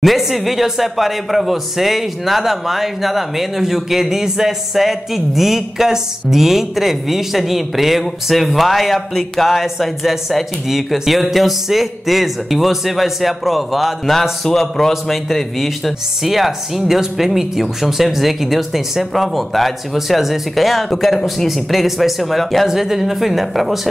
Nesse vídeo eu separei para vocês nada mais, nada menos do que 17 dicas de entrevista de emprego. Você vai aplicar essas 17 dicas e eu tenho certeza que você vai ser aprovado na sua próxima entrevista, se assim Deus permitir. Eu costumo sempre dizer que Deus tem sempre uma vontade. Se você às vezes fica, ah, eu quero conseguir esse emprego, esse vai ser o melhor. E às vezes Deus diz, meu filho, não é para você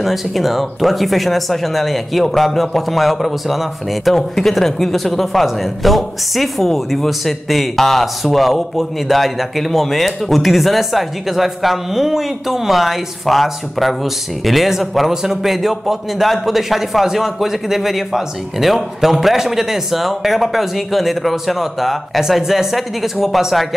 não, isso aqui não. Tô aqui fechando essa janelinha aqui, ó, para abrir uma porta maior para você lá na frente. Então, fica tranquilo que eu sei o que eu tô fazendo. Então, então, se for de você ter a sua oportunidade naquele momento, utilizando essas dicas vai ficar muito mais fácil para você, beleza? Para você não perder a oportunidade por deixar de fazer uma coisa que deveria fazer, entendeu? Então, preste muita atenção, pega papelzinho e caneta para você anotar essas 17 dicas que eu vou passar aqui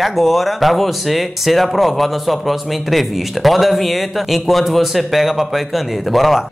agora para você ser aprovado na sua próxima entrevista. Roda a vinheta enquanto você pega papel e caneta. Bora lá.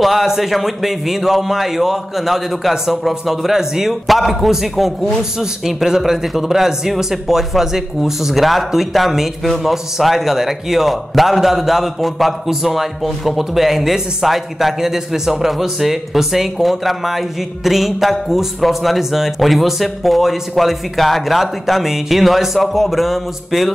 Olá, seja muito bem-vindo ao maior canal de educação profissional do Brasil, PAP Cursos e Concursos, empresa presente em todo o Brasil. Você pode fazer cursos gratuitamente pelo nosso site, galera. Aqui, ó, www.papcursosonline.com.br. Nesse site que está aqui na descrição para você, você encontra mais de 30 cursos profissionalizantes, onde você pode se qualificar gratuitamente e nós só cobramos pelo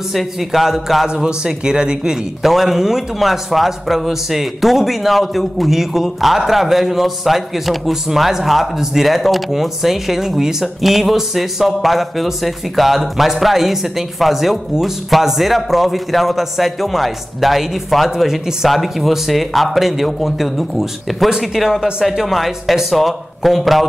certificado caso você queira adquirir. Então é muito mais fácil para você turbinar o teu currículo através do nosso site, porque são cursos mais rápidos, direto ao ponto, sem encher linguiça e você só paga pelo certificado. Mas para isso você tem que fazer o curso, fazer a prova e tirar nota 7 ou mais. Daí de fato a gente sabe que você aprendeu o conteúdo do curso. Depois que tira nota 7 ou mais, é só comprar o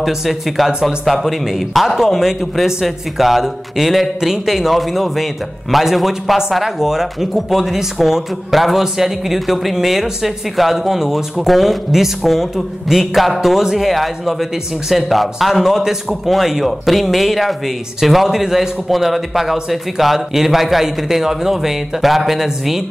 teu certificado e solicitar por e-mail. Atualmente o preço certificado ele é R$ 39,90, mas eu vou te passar agora um cupom de desconto para você adquirir o teu primeiro certificado conosco com desconto de R$ 14,95. Anota esse cupom aí, ó. Primeira vez. Você vai utilizar esse cupom na hora de pagar o certificado e ele vai cair R$ 39,90 para apenas R$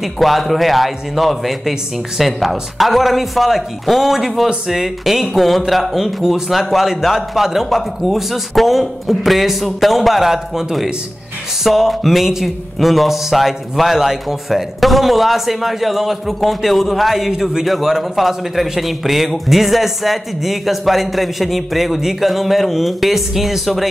24,95. Agora me fala aqui, onde você encontra um curso na qualidade padrão Papi Cursos com um preço tão barato quanto esse somente no nosso site. Vai lá e confere. Então vamos lá, sem mais delongas, para o conteúdo raiz do vídeo agora. Vamos falar sobre entrevista de emprego. 17 dicas para entrevista de emprego. Dica número 1, pesquise sobre a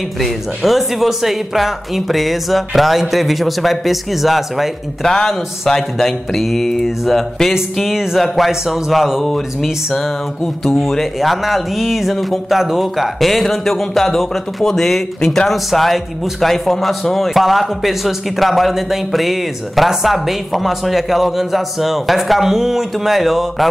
empresa. Antes de você ir para empresa, para entrevista, você vai pesquisar. Você vai entrar no site da empresa, pesquisa quais são os valores, missão, cultura, analisa no computador, cara. Entra no teu computador para tu poder entrar no site e buscar informações falar com pessoas que trabalham dentro da empresa, para saber informações daquela organização. Vai ficar muito melhor para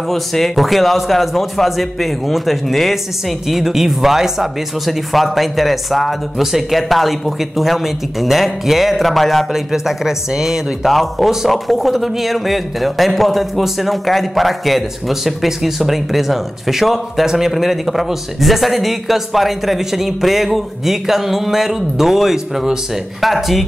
você, porque lá os caras vão te fazer perguntas nesse sentido e vai saber se você de fato está interessado, você quer estar tá ali porque tu realmente, né, quer trabalhar pela empresa está crescendo e tal, ou só por conta do dinheiro mesmo, entendeu? É importante que você não caia de paraquedas, que você pesquise sobre a empresa antes. Fechou? Então essa é a minha primeira dica para você. 17 dicas para entrevista de emprego. Dica número 2 para você. Pratique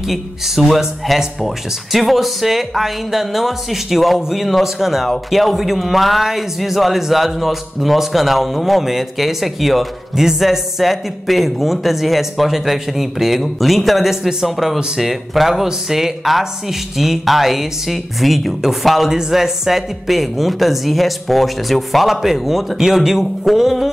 suas respostas. Se você ainda não assistiu ao vídeo do nosso canal, que é o vídeo mais visualizado do nosso, do nosso canal no momento, que é esse aqui, ó, 17 perguntas e respostas na entrevista de emprego. Link tá na descrição para você, para você assistir a esse vídeo. Eu falo 17 perguntas e respostas. Eu falo a pergunta e eu digo como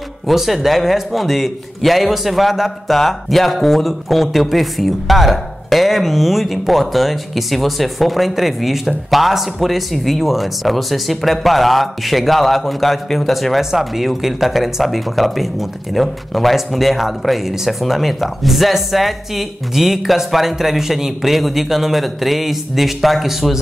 você deve responder. E aí você vai adaptar de acordo com o teu perfil. Cara, é muito importante que se você for para entrevista, passe por esse vídeo antes, para você se preparar e chegar lá quando o cara te perguntar, você já vai saber o que ele está querendo saber com aquela pergunta, entendeu? Não vai responder errado para ele, isso é fundamental. 17 dicas para entrevista de emprego. Dica número 3, destaque suas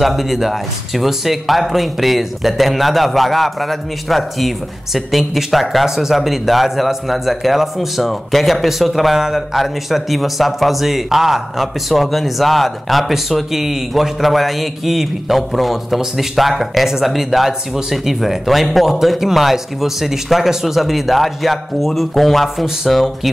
habilidades. Se você vai para uma empresa, determinada vaga, ah, para área administrativa, você tem que destacar suas habilidades relacionadas àquela função. O que é que a pessoa que trabalha na área administrativa sabe fazer? Ah, é uma pessoa organizada, é uma pessoa que gosta de trabalhar em equipe. Então pronto, então você destaca essas habilidades se você tiver. Então é importante mais que você destaque as suas habilidades de acordo com a função que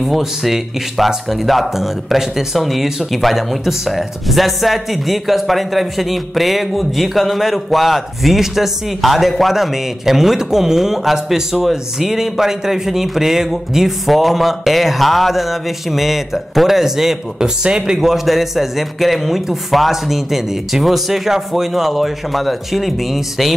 você está se candidatando. Preste atenção nisso que vai dar muito certo. 17 dicas para entrevista de emprego. Dica número 4: vista-se adequadamente. É muito comum as pessoas irem para entrevista de emprego de forma errada na vestimenta. Por exemplo, eu sempre gosto dar esse exemplo porque ele é muito fácil de entender. Se você já foi numa loja chamada Chili Beans, tem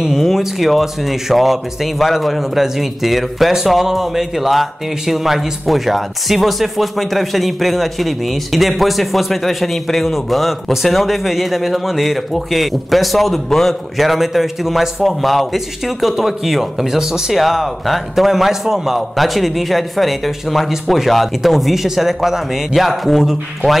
muitos quiosques em shoppings, tem várias lojas no Brasil inteiro. O pessoal normalmente lá tem um estilo mais despojado. Se você fosse para entrevista de emprego na Chili Beans e depois você fosse para entrevista de emprego no banco, você não deveria ir da mesma maneira, porque o pessoal do banco geralmente é um estilo mais formal. Esse estilo que eu tô aqui, ó, camisa social, tá? Então é mais formal. Na Chili Beans já é diferente, é um estilo mais despojado. Então vista-se adequadamente de acordo com a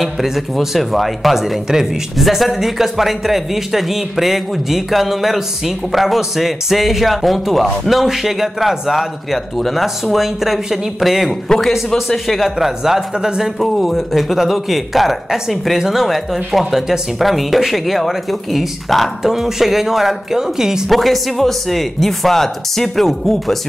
empresa que você vai fazer a entrevista. 17 dicas para entrevista de emprego, dica número 5 para você. Seja pontual. Não chegue atrasado, criatura, na sua entrevista de emprego. Porque se você chega atrasado, tá dizendo pro recrutador que, cara, essa empresa não é tão importante assim para mim. Eu cheguei a hora que eu quis, tá? Então não cheguei no horário porque eu não quis. Porque se você, de fato, se preocupa, se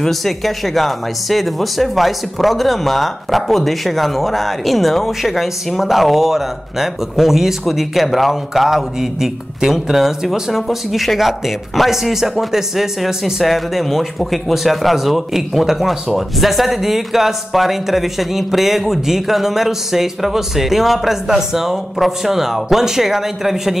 você quer chegar mais cedo, você vai se programar para poder chegar no horário e não chegar em cima da hora, né? Com risco de quebrar um carro, de, de ter um trânsito e você não conseguir chegar a tempo. Mas se isso acontecer, seja sincero, demonstre por que você atrasou e conta com a sorte. 17 dicas para entrevista de emprego. Dica número 6 para você. Tem uma apresentação profissional. Quando chegar na entrevista de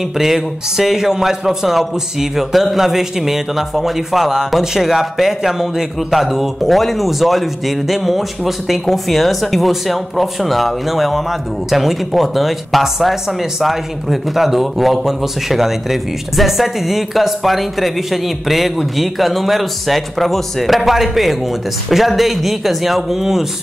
emprego, seja o mais profissional possível, tanto na vestimenta, na forma de falar. Quando chegar, aperte a mão do recrutador, olhe nos olhos dele, demonstre que você tem confiança e você é um profissional e não é um amador. Isso é muito importante, passar essa mensagem para o recrutador logo quando você chegar na entrevista. 17 dicas para entrevista de emprego, dica número 7 para você. Prepare perguntas. Eu já dei dicas em alguns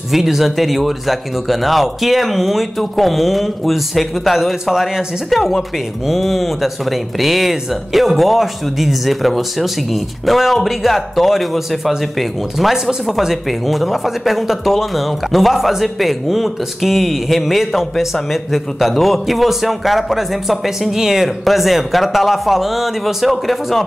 vídeos anteriores aqui no canal que é muito comum os recrutadores falarem assim: "Você tem alguma pergunta sobre a empresa?". Eu gosto de dizer para você o seguinte: não é obrigatório você fazer perguntas, mas se você for fazer pergunta, não vai fazer pergunta tola não, cara. Não vai fazer perguntas que remetam ao pensamento do recrutador que você é um cara, por exemplo, só pensa em dinheiro. Por exemplo, o cara tá lá falando e você, eu queria fazer uma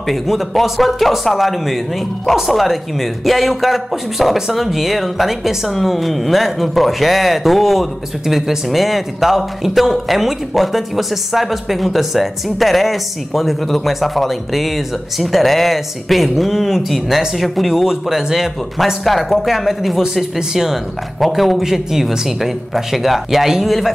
pergunta, posso? Quanto que é o salário mesmo, hein? Qual o salário aqui mesmo? E aí o cara, poxa, bicho tá pensando no dinheiro, não tá nem pensando num, né, num projeto todo, perspectiva de crescimento e tal. Então, é muito importante que você saiba as perguntas certas. Se interesse quando o recrutador começar a falar da empresa, se interesse, pergunte, né? Seja curioso, por exemplo. Mas, cara, qual é a meta de vocês para esse ano, cara? Qual é o objetivo, assim, para chegar? E aí ele vai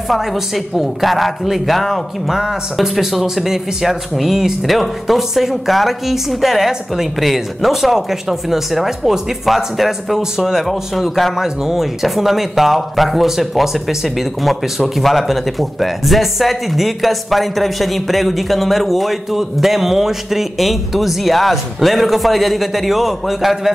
falar e você, pô, caraca, legal, que massa. Quantas pessoas vão ser beneficiadas com isso, entendeu? Então seja um cara que se interessa pela empresa. Não só a questão financeira, mas, pô, de fato se interessa pelo sonho, levar o sonho do cara mais longe. Isso é fundamental para que você possa ser percebido como uma pessoa que vale a pena ter por perto. 17 dicas para entrevista de emprego. Dica número 8: demonstre entusiasmo. Lembra que eu falei da dica anterior? Quando o cara estiver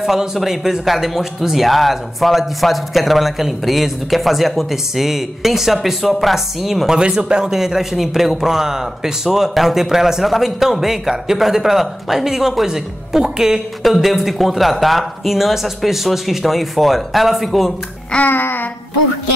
falando sobre a empresa, o cara demonstra entusiasmo, fala de fato que tu quer trabalhar naquela empresa, tu quer fazer acontecer. Tem que ser uma pessoa pra cima. Uma vez eu perguntei na entrevista de emprego pra uma pessoa, perguntei pra ela assim, ela tava indo tão bem, cara. Eu perguntei pra ela, mas me diga uma coisa, por que eu devo te contratar e não essas pessoas que estão aí fora? Ela ficou, ah, porque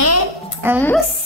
eu não sei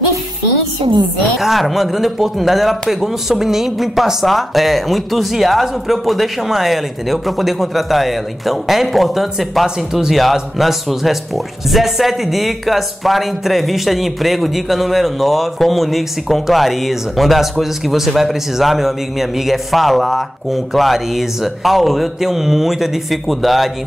difícil dizer. Cara, uma grande oportunidade, ela pegou, não soube nem me passar é, um entusiasmo para eu poder chamar ela, entendeu? Para eu poder contratar ela. Então, é importante você passe entusiasmo nas suas respostas. 17 dicas para entrevista de emprego. Dica número 9: comunique-se com clareza. Uma das coisas que você vai precisar, meu amigo, minha amiga, é falar com clareza. Paulo, eu tenho muita dificuldade em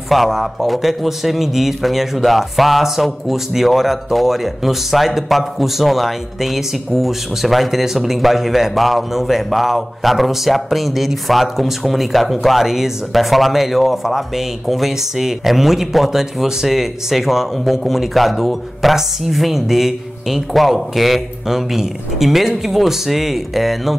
falar. Paulo, o que é que você me diz para me ajudar? Faça o curso de oratória no site do Papo Curso Online online, tem esse curso, você vai entender sobre linguagem verbal, não verbal, tá? Para você aprender de fato como se comunicar com clareza, vai falar melhor, falar bem, convencer. É muito importante que você seja um bom comunicador para se vender em qualquer ambiente. E mesmo que você é, não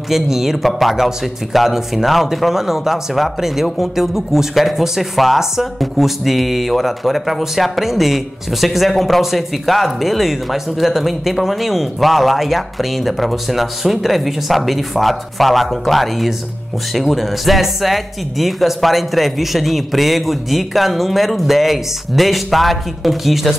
tenha dinheiro para pagar o certificado no final, não tem problema não, tá? Você vai aprender o conteúdo do curso. Quero que você faça o curso de oratória para você aprender. Se você quiser comprar o certificado, beleza, mas se não quiser também não tem problema nenhum. Vá lá e aprenda para você na sua entrevista saber de fato falar com clareza com segurança. 17 dicas para entrevista de emprego. Dica número 10: destaque conquistas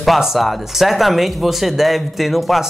passadas. Certamente você deve ter no passado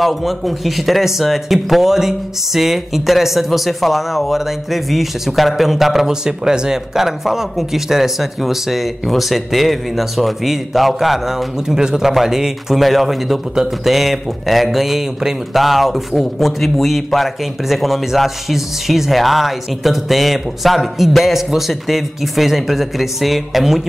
alguma conquista interessante e pode ser interessante você falar na hora da entrevista. Se o cara perguntar para você, por exemplo, cara, me fala uma conquista interessante que você que você teve na sua vida e tal. Cara, na última empresa que eu trabalhei, fui melhor vendedor por tanto tempo, é, ganhei um prêmio tal, eu, contribuí para que a empresa economizasse X, X reais. Então tanto tempo, sabe? Ideias que você teve que fez a empresa crescer. É muito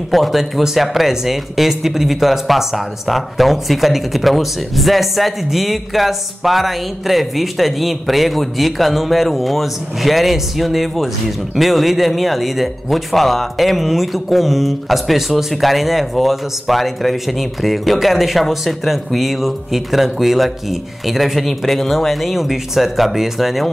importante que você apresente esse tipo de vitórias passadas, tá? Então fica a dica aqui para você. 17 dicas para entrevista de emprego. Dica número 11: gerencie o nervosismo. Meu líder, minha líder, vou te falar, é muito comum as pessoas ficarem nervosas para entrevista de emprego. E eu quero deixar você tranquilo e tranquila aqui. Entrevista de emprego não é nenhum bicho de sete cabeças, não é nenhum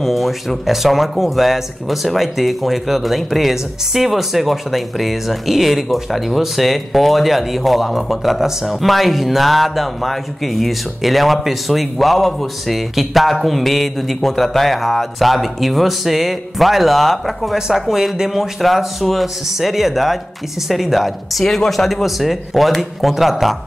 monstro, é só uma conversa que você vai ter com o recrutador da empresa. Se você gosta da empresa e ele gostar de você, pode ali rolar uma contratação. Mas nada mais do que isso. Ele é uma pessoa igual a você que tá com medo de contratar errado, sabe? E você vai lá para conversar com ele, demonstrar sua seriedade e sinceridade. Se ele gostar de você, pode contratar,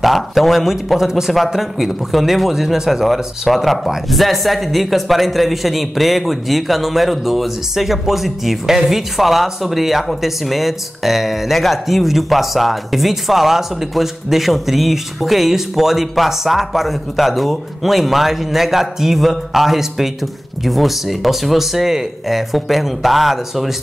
tá? Então é muito importante que você vá tranquilo, porque o nervosismo nessas horas só atrapalha. 17 dicas para entrevista de emprego. Dica número 12: seja positivo. Evite falar sobre acontecimentos é, negativos do passado. Evite falar sobre coisas que te deixam triste, porque isso pode passar para o recrutador uma imagem negativa a respeito de você. Então, se você é, for perguntada sobre esse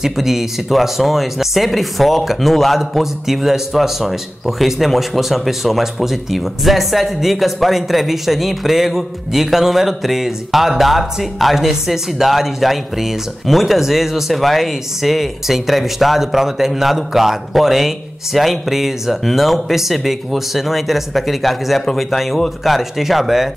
tipo de situações, né, sempre foca no lado positivo das situações, porque isso demonstra que você é uma pessoa mais positiva. 17 dicas para entrevista de emprego. Dica número 13: adapte-se às necessidades da empresa. Muitas vezes você vai ser, ser entrevistado para um determinado cargo, porém, se a empresa não perceber que você não é interessante para aquele cargo, quiser aproveitar em outro, cara, esteja aberto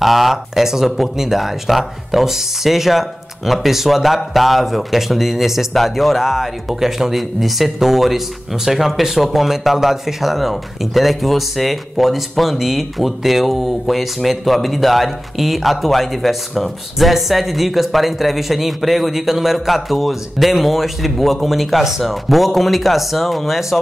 a essas oportunidades, tá? Então, seja uma pessoa adaptável, questão de necessidade de horário ou questão de, de setores. Não seja uma pessoa com uma mentalidade fechada, não. Entenda que você pode expandir o teu conhecimento, tua habilidade e atuar em diversos campos. 17 dicas para entrevista de emprego. Dica número 14. Demonstre boa comunicação. Boa comunicação não é só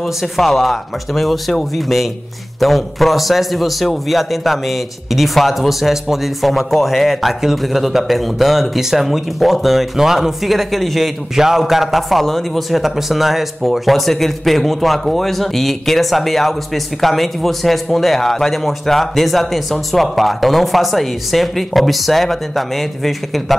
você falar, mas também você ouvir bem. Então, processo de você ouvir atentamente e de fato você responder de forma correta aquilo que o criador está perguntando, isso é muito importante. Não, não fica daquele jeito, já o cara tá falando e você já tá pensando na resposta. Pode ser que ele te pergunte uma coisa e queira saber algo especificamente e você responda errado. Vai demonstrar desatenção de sua parte. Então não faça isso. Sempre observe atentamente, veja o que, é que ele está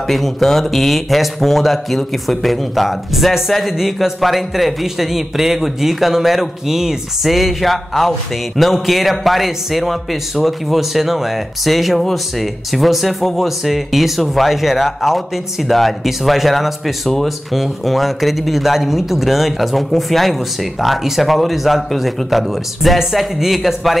perguntando e responda aquilo que foi perguntado. 17 dicas para entrevista de emprego. Dica número 15. Seja autêntico. Não queira queira parecer uma pessoa que você não é. Seja você. Se você for você, isso vai gerar autenticidade. Isso vai gerar nas pessoas um, uma credibilidade muito grande. Elas vão confiar em você, tá? Isso é valorizado pelos recrutadores. 17 dicas para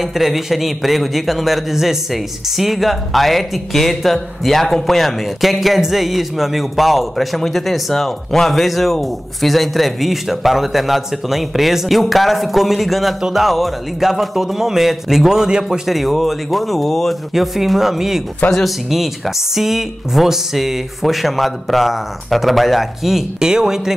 entrevista de emprego. Dica número 16. Siga a etiqueta de acompanhamento. O que, que quer dizer isso, meu amigo Paulo? Preste muita atenção. Uma vez eu fiz a entrevista para um determinado setor na empresa e o cara ficou me ligando a toda hora. Ligava a todo momento momento, ligou no dia posterior, ligou no outro. E eu fiz, meu amigo, fazer o seguinte, cara. Se você for chamado pra, pra trabalhar aqui, eu entro em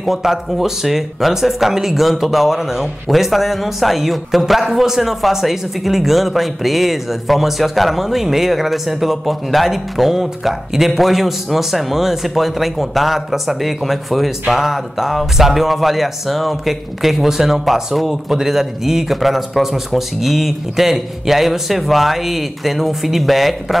contato com você. Não é você ficar me ligando toda hora, não. O resultado ainda não saiu. Então, pra que você não faça isso, fique ligando pra empresa de forma ansiosa. Cara, manda um e-mail agradecendo pela oportunidade e pronto, cara. E depois de uns, uma semana, você pode entrar em contato pra saber como é que foi o resultado e tal. Saber uma avaliação, porque, porque que você não passou, que poderia dar de dica para nas próximas conseguir. Entende? E aí você vai tendo um feedback para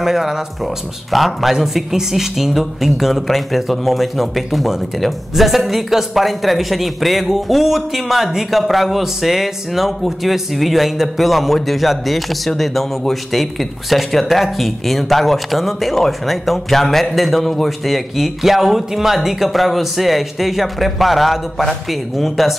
melhorar nas próximas, tá? Mas não fique insistindo, ligando para a empresa todo momento, não, perturbando, entendeu? 17 dicas para entrevista de emprego. Última dica para você, se não curtiu esse vídeo ainda, pelo amor de Deus, já deixa o seu dedão no gostei, porque você assistiu até aqui e não tá gostando, não tem lógica, né? Então já mete o dedão no gostei aqui. E a última dica para você é esteja preparado para perguntas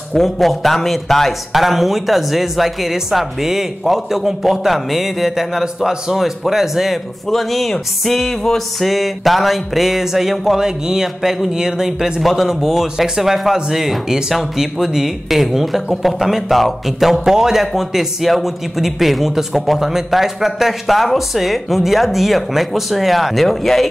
comportamentais. Para muitas vezes vai querer saber qual o teu comportamento em determinadas situações. Por exemplo, fulaninho, se você tá na empresa e um coleguinha pega o dinheiro da empresa e bota no bolso, o que, é que você vai fazer? Esse é um tipo de pergunta comportamental. Então pode acontecer algum tipo de perguntas comportamentais para testar você no dia a dia, como é que você reage, entendeu? E aí,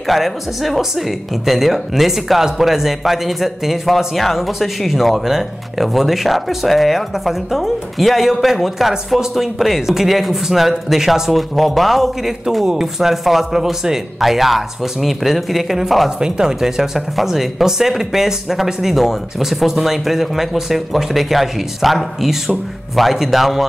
cara, é você ser você, entendeu? Nesse caso, por exemplo, aí tem gente, tem gente que fala assim, ah, não vou ser X9, né? Eu vou deixar a pessoa, é ela que tá fazendo, então... E aí eu pergunto, cara, se fosse tua empresa, tu queria que o funcionário deixasse o outro roubar ou queria que, tu, que o funcionário falasse para você? Aí, ah, se fosse minha empresa, eu queria que ele me falasse. Falei, então, então esse é o certo a fazer. Então sempre pense na cabeça de dono. Se você fosse dono da empresa, como é que você gostaria que agisse? Sabe? Isso vai te dar uma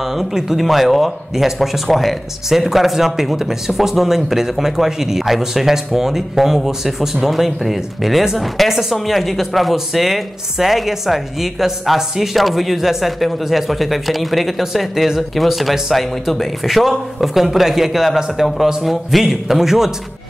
amplitude maior de respostas corretas. Sempre que o cara fizer uma pergunta, pense, se eu fosse dono da empresa, como é que eu agiria? Aí você responde como você fosse dono da empresa, beleza? Essas são minhas dicas para você. Segue essas dicas, assiste ao vídeo 17 perguntas e respostas da entrevista de emprego. Eu tenho certeza que você vai sair muito bem. Fechou? Vou ficando por aqui. Aquele abraço até o próximo vídeo. Tamo junto!